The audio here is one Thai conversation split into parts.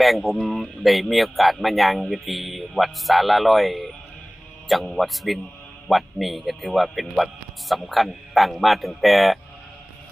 แรกๆผมได้มีโอกาสมายังอยู่ที่วัดสาราร้อย จังหวัดสุรินทร์วัดนี้ก็ถือว่าเป็นวัดสำคัญตั้งมาตั้งแต่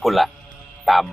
พุ่นละตาม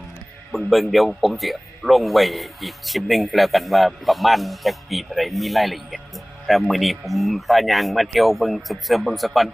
เบิ่งเดี๋ยวผมสิลงไว้อีกคลิปหนึ่งแล้วกันว่าประมาณจักปีเท่าใดมีรายละเอียดแต่มือนี้ผมพายางมาเที่ยวเบิ่งสืบเสริมเบิ่งซะก่อน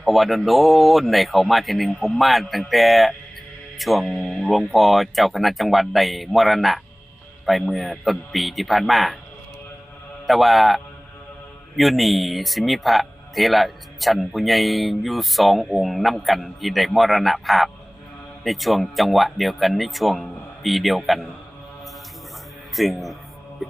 เพราะว่าโดนๆได้เขามาทีหนึ่งผมมาตั้งแต่ช่วงหลวงพ่อเจ้าคณะจังหวัดได้มรณะ ไปเมื่อต้นปีที่ผ่านมา แต่ว่าอยู่นี่สิมีพระเถระชั้นผู้ใหญ่อยู่สององค์นํกันที่ได้มรณภาพ ในช่วงจังหวะเดียวกันในช่วงปีเดียวกัน ซึ่ง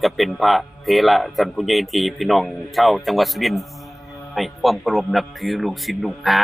จะเป็นพระเถระชั้นผู้ใหญ่ที่พี่น้องชาวจังหวัดสุรินทร์ให้ความเคารพนับถือลูกศิษย์ลูกหา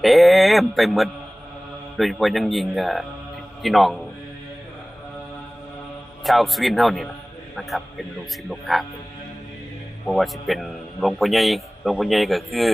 เต็มไปหมดโดยเฉพาะยังยิงพี่น้อง ชาวสุรินทร์เฮานี่ล่ะนะครับ เป็นลูกศิษย์ลูกหาเพิ่นบ่ว่าสิเป็นหลวงพ่อใหญ่หลวงพ่อใหญ่ก็คือ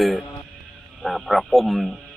พระพรม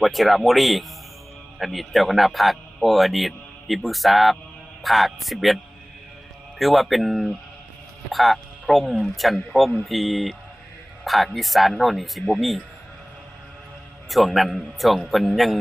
วชิระมุรีอดีตเจ้าคณะภาคโออดีตที่ปรึกษาภาค11ถือว่าเป็นพระพรมชั้นพรมที่ภาคอีสานเฮานี่สิบ่มีช่วงนั้นช่วงเพิ่นยัง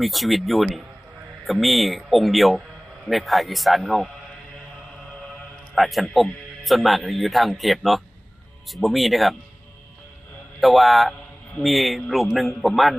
มีชีวิตอยู่นี่ ก็มีองค์เดียวในภาคอีสานเฮา ป่าชันพมส่วนมากอยู่ทางเทพเนาะสิบ่มีเด้อครับ แต่ว่ามีรูปหนึ่งประมาณ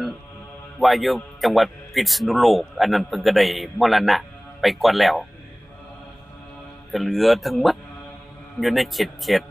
ว่าอยู่จังหวัดพิษณุโลก อันนั้นเพิ่นก็ได้มรณะไปก่อนแล้วก็เหลือทั้งหมดอยู่ในเขตเขต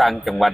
ต่างจังหวัด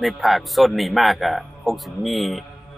ในภาคโซนนี้มากอะคงสิมี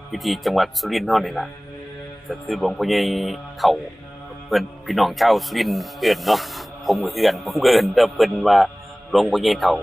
อยู่ที่จังหวัดสุรินทร์เฮานี่ล่ะก็คือหลวงพ่อใหญ่เฒ่าเพิ่นพี่น้องชาวสุรินทร์เอิ้นเนาะ ผมก็เฮือน ผมก็เอินแต่เพิ่นว่าหลวงพ่อใหญ่เฒ่า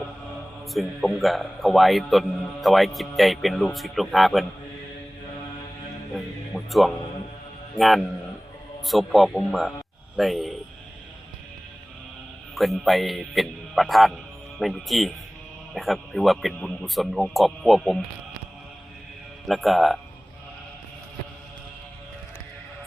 ซึ่งผมก็ถวายตนถวายจิตใจเป็นลูกศิษย์ลูกหาเพิ่นหมู่ช่วงงานศพพ่อผมได้ เพิ่นไปเป็นประธานในพิธีนะครับถือว่าเป็นบุญกุศลของครอบครัวผม แล้วก็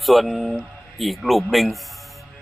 ส่วนอีกรูปหนึ่ง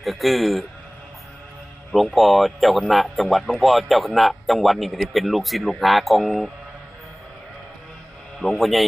ก็คือ หลวงพ่อเจ้าคณะ จังหวัดหลวงพ่อเจ้าคณะ จังหวัดนี่ก็จะเป็นลูกศิษย์ลูกหาของหลวงพ่อใหญ่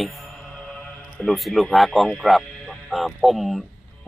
เป็นลูกศิษย์ลูกหาของกราบอ่าพรหม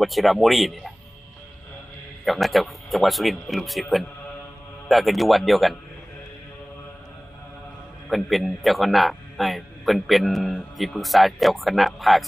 วชิระมุรีนี่แหละเจ้าคณะจังจังหวัดสุรินทร์เป็นลูกศิษย์เพิ่นแต่ก็อยู่วัดเดียวกันเพิ่นเป็นเจ้าคณะเพิ่นเป็นที่ปรึกษาเจ้าคณะภาค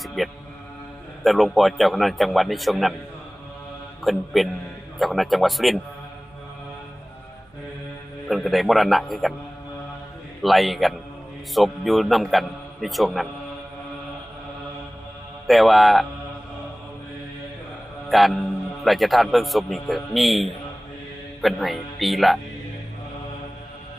11แต่หลวงพ่อเจ้าคณะจังหวัดในช่วงนั้นเพิ่นเป็นเจ้าคณะจังหวัดสุรินทร์ เพิ่นก็ได้มรณะคือกัน ไล่กันศพอยู่นํกันในช่วงนั้น แต่ว่า การพระราชทานเพลิงศพนี่ก็มีเพิ่นให้ปีละ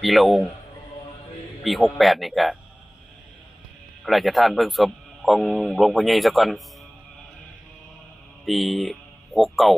ปีละองค์ ปี68นี่ก็พระราชทานเพลิงศพของหลวงพ่อใหญ่ซะก่อนปี69ทา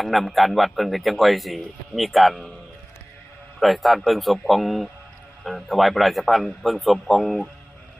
งนำการวัดเพิ่นก็จังค่อยสิมีการพระราชทานเพลิงศพของถวายพระราชทานเพลิงศพของ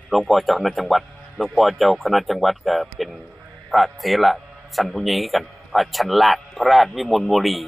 หลวงพ่อเจ้าคณะจังหวัดหลวงพ่อเจ้าคณะจังหวัดก็เป็นพระเถระชั้นผู้ใหญ่กันพระชันลาดพระราชวิมลบุรี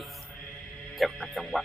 เจ้าคณะจังหวัด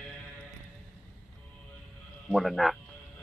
มรณะ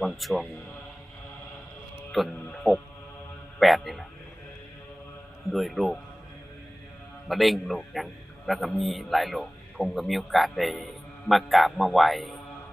วังช่วงต้น68นี่แหละด้วยโรคมะเร็งโรคหยัง แล้วก็มีหลายโลก ผมก็มีโอกาสได้มากราบมาไหว้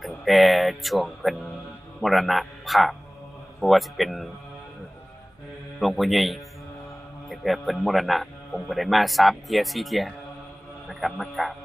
ตั้งแต่ช่วงเพิ่นมรณะภาพบ่ว่าสิเป็นหลวงพ่อใหญ่ตั้งแต่เพิ่นมรณะ ผมก็ได้มา3เที่ย4เที่ยนะครับมากราบ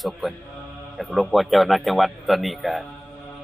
ศพเพิ่นแล้วก็หลวงพ่อเจ้าณจังหวัดตอนนี้ก็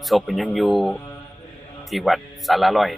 ศพเพิ่นยังอยู่ที่วัดสาราร้อย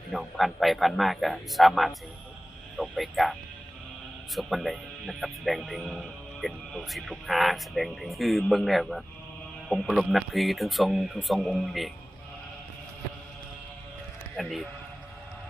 พี่น้องผ่านไปผ่านมาก็สามารถสิลงไปกราบ ศพมันไดนะครับ แสดงถึงเป็นลูกศิษย์ลูกหาแสดงถึงคือเบิ่งแล้วว่า ผมเคารพนับถือทั้งสองทั้งสององค์นี่อันนี้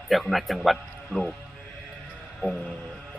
เจ้าคณะจังหวัดรูปองค์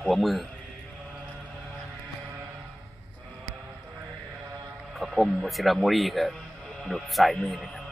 หัวมือพระพรมวชิรมุรีก็รูปสายมือนะครับ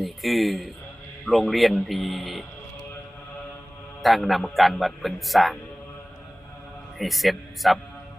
นี่คือโรงเรียนที่ ทางนามการวัดเพิ่นสร้าง ให้เสร็จสับ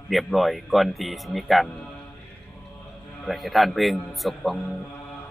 เรียบร้อยก่อนที่สิมีการพระราชทานเพลิงศพของ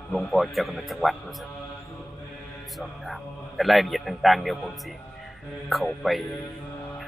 หลวงพ่อเจ้าคณะจังหวัดว่าซั่นสอบถามแต่รายละเอียดต่าง ๆ เดี๋ยวผมสิเข้าไป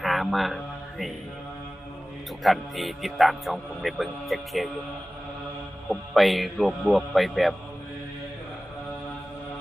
หามาให้ทุกท่านที่ติดตามช่องผมได้เบิ่งจักเที่ยอยู่ผมไปรวบรวบไปแบบ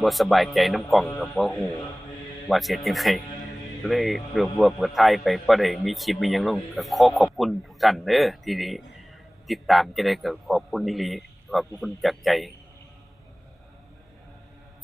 บ่สบายใจน้ำกล่องกับบ่ฮู้ว่าเสียจังได เลยรวบรวบกับถ่ายไปบ่ได้มีคลิปมียังลงก็ขอขอบคุณทุกท่านเด้อที่ด้ติดตามจะได้ก็ขอบคุณอีหลีขอบคุณจากใจ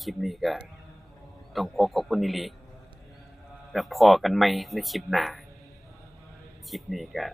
คลิปนี้ก็ต้องขอขอบคุณอีหลีแล้วพอกันใหมในคลิปหน้าคลิปนี้ก็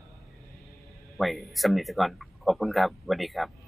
ไว้สำนิทก่อน ขอบคุณครับสวัสดีครับ